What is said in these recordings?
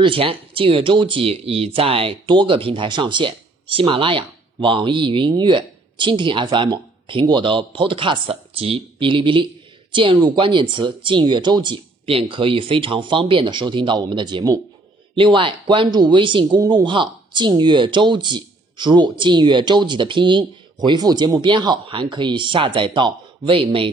日前，静月周记已在多个平台上线：喜马拉雅、网易云音乐、蜻蜓 FM、苹果的 Podcast 及哔哩哔哩。键入关键词“静月周记”，便可以非常方便的收听到我们的节目。另外，关注微信公众号“静月周记”，输入“静月周记”的拼音，回复节目编号，还可以下载到为每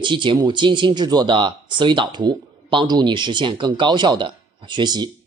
期节目精心制作的思维导图，帮助你实现更高效的学习。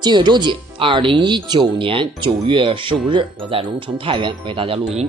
静月周记，二零一九年九月十五日，我在龙城太原为大家录音。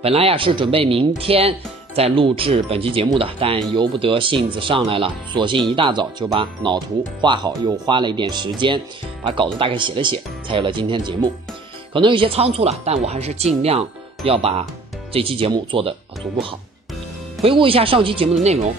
本来呀是准备明天再录制本期节目的，但由不得性子上来了，索性一大早就把脑图画好，又花了一点时间把稿子大概写了写，才有了今天的节目。可能有些仓促了，但我还是尽量要把这期节目做得足够好。回顾一下上期节目的内容，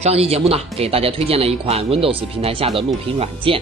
上期节目呢给大家推荐了一款 Windows 平台下的录屏软件。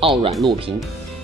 奥软录屏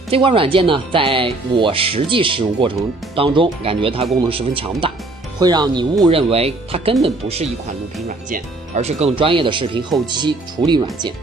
这款软件呢，在我实际使用过程当中，感觉它功能十分强大，会让你误认为它根本不是一款录屏软件，而是更专业的视频后期处理软件。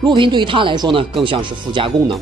录屏对于它来说呢，更像是附加功能。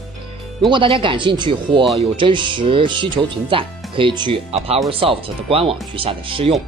如果大家感兴趣或有真实需求存在，可以去 APowerSoft 的官网去下载试用。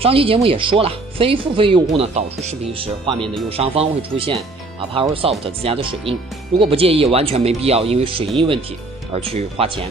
上期节目也说了，非付费用户呢导出视频时，画面的右上方会出现。啊，PowerSoft 自家的水印，如果不介意，完全没必要因为水印问题而去花钱。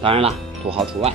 当然了，土豪除外。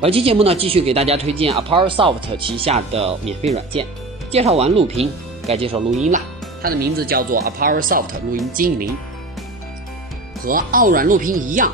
本期节目呢，继续给大家推荐 APowerSoft 旗下的免费软件。介绍完录屏，该介绍录音啦。它的名字叫做 APowerSoft 录音精灵，和奥软录屏一样，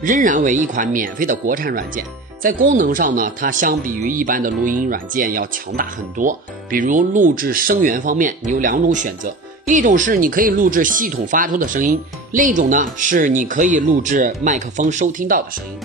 仍然为一款免费的国产软件。在功能上呢，它相比于一般的录音软件要强大很多。比如录制声源方面，你有两种选择。一种是你可以录制系统发出的声音，另一种呢是你可以录制麦克风收听到的声音。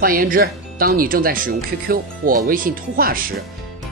换言之，当你正在使用 QQ 或微信通话时，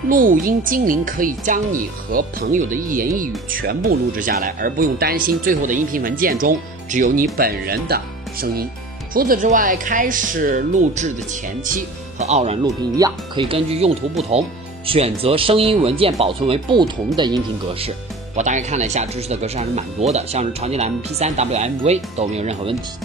录音精灵可以将你和朋友的一言一语全部录制下来，而不用担心最后的音频文件中只有你本人的声音。除此之外，开始录制的前期和傲软录屏一样，可以根据用途不同，选择声音文件保存为不同的音频格式。我大概看了一下，支持的格式还是蛮多的，像是常见的 MP3、WMV 都没有任何问题。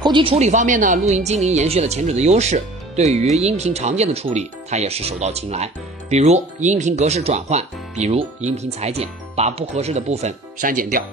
后期处理方面呢，录音精灵延续了前者的优势，对于音频常见的处理，它也是手到擒来。比如音频格式转换，比如音频裁剪，把不合适的部分删减掉。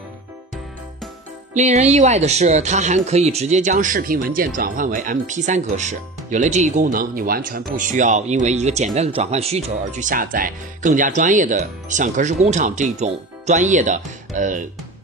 令人意外的是，它还可以直接将视频文件转换为 MP3 格式。有了这一功能，你完全不需要因为一个简单的转换需求而去下载更加专业的像格式工厂这种。专业的呃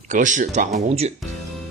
格式转换工具，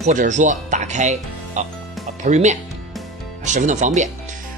或者是说打开啊啊 Premiere，十分的方便。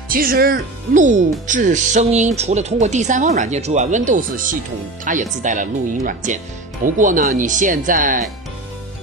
其实录制声音除了通过第三方软件之外，Windows 系统它也自带了录音软件。不过呢，你现在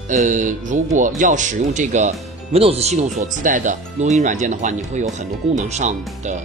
呃如果要使用这个 Windows 系统所自带的录音软件的话，你会有很多功能上的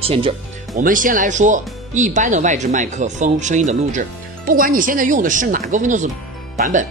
限制。我们先来说一般的外置麦克风声音的录制。不管你现在用的是哪个 Windows 版本，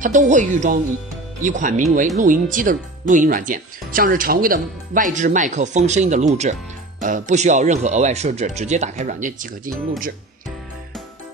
它都会预装一一款名为录音机的录音软件，像是常规的外置麦克风声音的录制，呃，不需要任何额外设置，直接打开软件即可进行录制。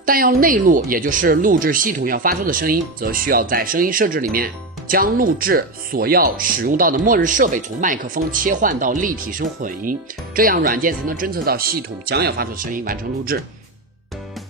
但要内录，也就是录制系统要发出的声音，则需要在声音设置里面将录制所要使用到的默认设备从麦克风切换到立体声混音，这样软件才能侦测到系统将要发出的声音，完成录制。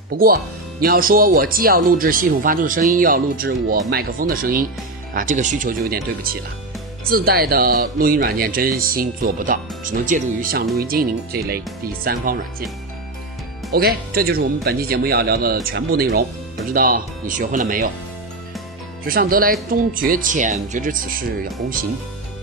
不过，你要说我既要录制系统发出的声音，又要录制我麦克风的声音，啊，这个需求就有点对不起了。自带的录音软件真心做不到，只能借助于像录音精灵这类第三方软件。OK，这就是我们本期节目要聊的全部内容。不知道你学会了没有？纸上得来终觉浅，绝知此事要躬行。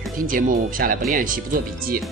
只听节目下来不练习不做笔记，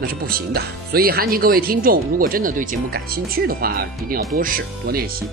那是不行的。所以还请各位听众，如果真的对节目感兴趣的话，一定要多试多练习。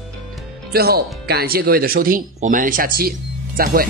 最后，感谢各位的收听，我们下期再会。